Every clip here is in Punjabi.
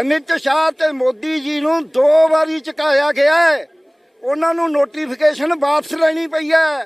ਅਮਿਤ ਸ਼ਾਹ ਤੇ ਮੋਦੀ ਜੀ ਨੂੰ ਦੋ ਵਾਰੀ ਚੁਕਾਇਆ ਗਿਆ ਹੈ। ਉਹਨਾਂ ਨੂੰ ਨੋਟੀਫਿਕੇਸ਼ਨ ਵਾਪਸ ਲੈਣੀ ਪਈ ਹੈ।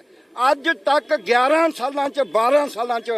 ਅੱਜ ਤੱਕ 11 ਸਾਲਾਂ ਚ 12 ਸਾਲਾਂ ਚ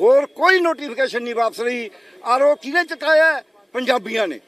ਹੋਰ ਕੋਈ ਨੋਟੀਫਿਕੇਸ਼ਨ ਨਹੀਂ ਵਾਪਸ ਲਈ ਔਰ ਉਹ ਕਿਹਨੇ ਚੁਕਾਇਆ ਹੈ? ਪੰਜਾਬੀਆਂ ਨੇ।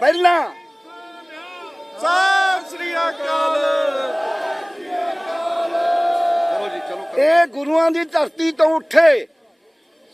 ਪਹਿਲਾਂ ਸਤਿ ਸ੍ਰੀ ਅਕਾਲ। ਇਹ ਗੁਰੂਆਂ ਦੀ ਧਰਤੀ ਤੋਂ ਉੱਠੇ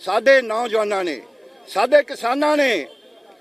ਸਾਡੇ ਨੌਜਵਾਨਾਂ ਨੇ, ਸਾਡੇ ਕਿਸਾਨਾਂ ਨੇ,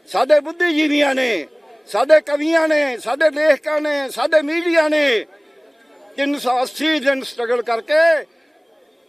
ਸਾਡੇ ਬੁੱਧੀਜੀਵੀਆਂ ਨੇ, ਸਾਡੇ ਕਵੀਆਂ ਨੇ, ਸਾਡੇ ਲੇਖਕਾਂ ਨੇ, ਸਾਡੇ ਮੀਡੀਆ ਨੇ 380 ਦਿਨ ਸਟਰਗਲ ਕਰਕੇ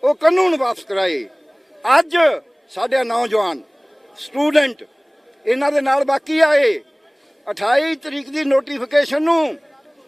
ਉਹ ਕਾਨੂੰਨ ਵਾਪਸ ਕਰਾਏ। ਅੱਜ ਸਾਡੇ ਨੌਜਵਾਨ ਸਟੂਡੈਂਟ ਇਹਨਾਂ ਦੇ ਨਾਲ ਬਾਕੀ ਆਏ। 28 ਤਰੀਕ ਦੀ ਨੋਟੀਫਿਕੇਸ਼ਨ ਨੂੰ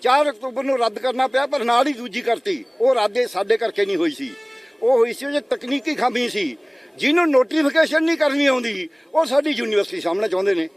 4 ਅਕਤੂਬਰ ਨੂੰ ਰੱਦ ਕਰਨਾ ਪਿਆ, ਪਰ ਨਾਲ ਹੀ ਦੂਜੀ ਕਰਤੀ। ਉਹ ਰੱਦੇ ਸਾਡੇ ਕਰਕੇ ਨਹੀਂ ਹੋਈ ਸੀ। ਉਹ ਹੋਈ ਸੀ ਜੇ ਤਕਨੀਕੀ ਖਾਮੀ ਸੀ। ਜਿਹਨੂੰ ਨੋਟੀਫਿਕੇਸ਼ਨ ਨਹੀਂ ਕਰਨੀ ਆਉਂਦੀ, ਉਹ ਸਾਡੀ ਯੂਨੀਵਰਸਿਟੀ ਸਾਹਮਣੇ ਚਾਹੁੰਦੇ ਨੇ।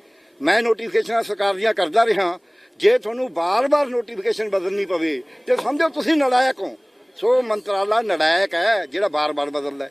ਮੈਂ ਨੋਟੀਫਿਕੇਸ਼ਨਾਂ ਸਰਕਾਰ ਦੀਆਂ ਕਰਦਾ ਰਿਹਾ। ਜੇ ਤੁਹਾਨੂੰ ਬਾਰ-ਬਾਰ ਨੋਟੀਫਿਕੇਸ਼ਨ ਬਦਲਣੀ ਪਵੇ, ਤੇ ਸਮਝੋ ਤੁਸੀਂ ਨਲਾਇਕ ਹੋ। ਸੋ ਮੰਤਰਾਲਾ ਨਲਾਇਕ ਹੈ, ਜਿਹੜਾ ਬਾਰ-ਬਾਰ ਬਦਲਦਾ